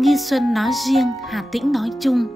Nghi Xuân nói riêng, Hà Tĩnh nói chung,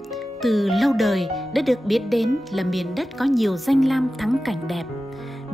từ lâu đời đã được biết đến là miền đất có nhiều danh lam thắng cảnh đẹp.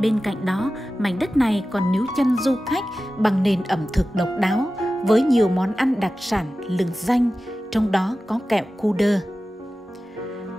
Bên cạnh đó, mảnh đất này còn níu chân du khách bằng nền ẩm thực độc đáo với nhiều món ăn đặc sản lừng danh, trong đó có kẹo cu đơ.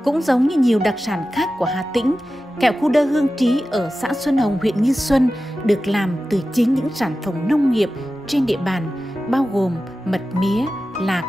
Cũng giống như nhiều đặc sản khác của Hà Tĩnh, kẹo cu đơ hương trí ở xã Xuân Hồng, huyện Nghi Xuân được làm từ chính những sản phẩm nông nghiệp trên địa bàn bao gồm mật mía, lạc,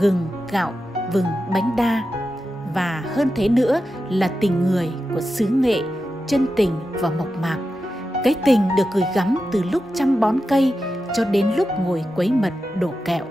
gừng, gạo, vừng, bánh đa và hơn thế nữa là tình người của xứ nghệ, chân tình và mộc mạc. Cái tình được gửi gắm từ lúc chăm bón cây cho đến lúc ngồi quấy mật đổ kẹo.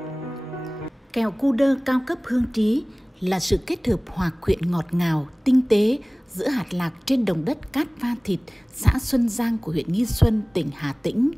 Kẹo cu đơ cao cấp hương trí là sự kết hợp hòa quyện ngọt ngào, tinh tế giữa hạt lạc trên đồng đất cát va thịt xã Xuân Giang của huyện Nghi Xuân, tỉnh Hà Tĩnh.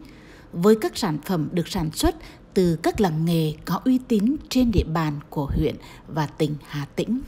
Với các sản phẩm được sản xuất từ các làng nghề có uy tín trên địa bàn của huyện và tỉnh Hà Tĩnh.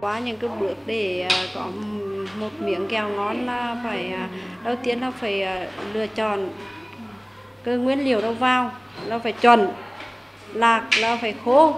Qua những cái bước để à, có một miếng kẹo ngon là phải à, đầu tiên là phải à, lựa chọn cơ nguyên liệu đầu vào là phải chuẩn, lạc là phải khô,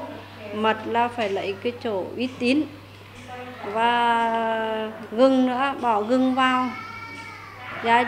mật là phải lấy cái chỗ uy tín và gừng nữa, bỏ gừng vào và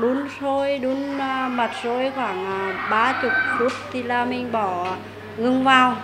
đun sôi đun ờ, mặt sôi khoảng ờ, ba 30 phút thì là mình bỏ gừng vào.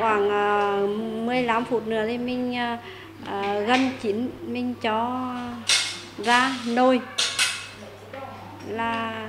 Khoảng 15 phút nữa thì mình gần chín mình cho ra nồi. Là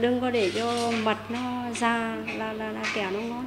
đừng có để cho mật nó ra là là, là kẹo nó ngon.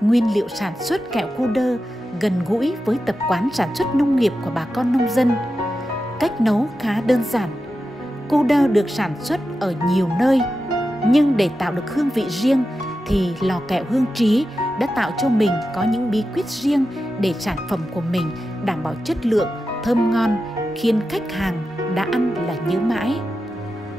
Nguyên liệu sản xuất kẹo cu đơ gần gũi với tập quán sản xuất nông nghiệp của bà con nông dân. Cách nấu khá đơn giản. Cu đơ được sản xuất ở nhiều nơi, nhưng để tạo được hương vị riêng thì lò kẹo hương trí đã tạo cho mình có những bí quyết riêng để sản phẩm của mình đảm bảo chất lượng, thơm ngon, khiến khách hàng đã ăn là nhớ mãi.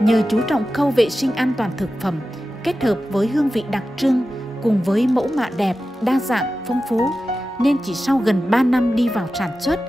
Nhờ chú trọng khâu vệ sinh an toàn thực phẩm kết hợp với hương vị đặc trưng cùng với mẫu mạ đẹp, đa dạng, phong phú nên chỉ sau gần 3 năm đi vào sản xuất,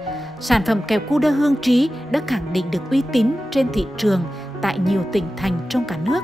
sản phẩm kẹo cu đơ hương trí đã khẳng định được uy tín trên thị trường tại nhiều tỉnh thành trong cả nước.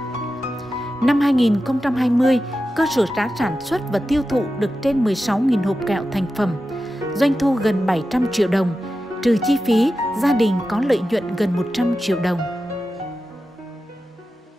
Năm 2020, cơ sở đã sản xuất và tiêu thụ được trên 16.000 hộp kẹo thành phẩm, doanh thu gần 700 triệu đồng, trừ chi phí, gia đình có lợi nhuận gần 100 triệu đồng.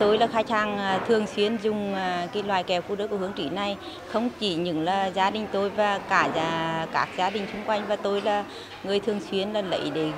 Tôi là khách hàng à, thường xuyên dùng à, cái loại kẹo cu đơ của hướng trị này. Không chỉ những là gia đình tôi và cả gia, các gia đình xung quanh và tôi là người thường xuyên là lấy để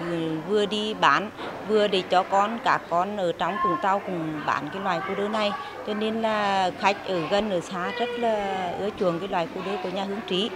vừa đi bán vừa để cho con cả con ở trong cùng tao cùng bán cái loại cu đơ này. Cho nên là khách ở gần ở xa rất là ưa chuộng cái loại cu đơ của nhà hướng trí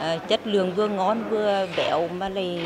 Ờ, chất lượng vừa ngon vừa béo mà lại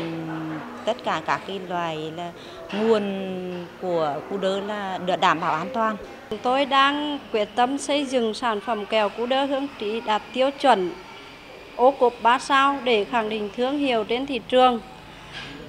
tất cả các cái loài là nguồn của cu đơ là được đảm bảo an toàn. chúng Tôi đang quyết tâm xây dựng sản phẩm kẹo cu đơ hương trí đạt tiêu chuẩn ô cốp 3 sao để khẳng định thương hiệu trên thị trường.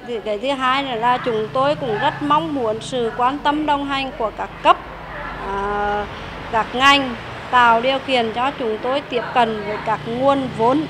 Thì cái thứ hai là, là chúng tôi cũng rất mong muốn sự quan tâm đồng hành của các cấp, à, các ngành tạo điều kiện cho chúng tôi tiếp cận với các nguồn vốn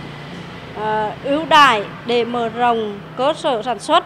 Ờ, ưu đãi để mở rộng cơ sở sản xuất,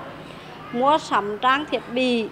mua sắm trang thiết bị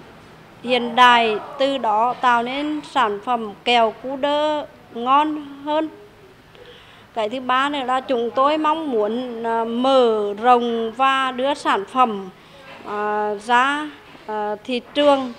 hiện đại, từ đó tạo nên sản phẩm kẹo cu đơ ngon hơn cái thứ ba nữa là chúng tôi mong muốn ờ, mở rộng và đưa sản phẩm ờ, ra thị trường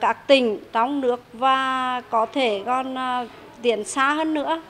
các tỉnh trong nước và có thể còn tiến xa hơn nữa.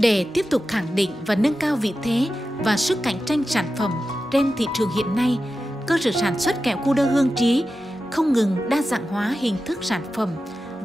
Để tiếp tục khẳng định và nâng cao vị thế và sức cạnh tranh sản phẩm trên thị trường hiện nay, cơ sở sản xuất kẹo cu đơ hương trí không ngừng đa dạng hóa hình thức sản phẩm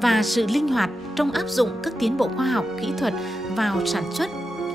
và sự linh hoạt trong áp dụng các tiến bộ khoa học kỹ thuật vào sản xuất,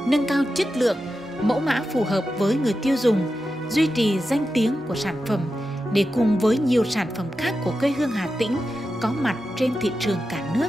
nâng cao chất lượng, mẫu mã phù hợp với người tiêu dùng, duy trì danh tiếng của sản phẩm để cùng với nhiều sản phẩm khác của quê hương Hà Tĩnh có mặt trên thị trường cả nước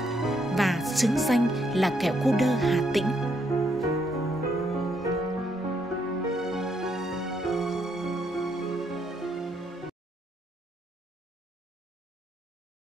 và xứng danh là kẹo cu đơ Hà Tĩnh.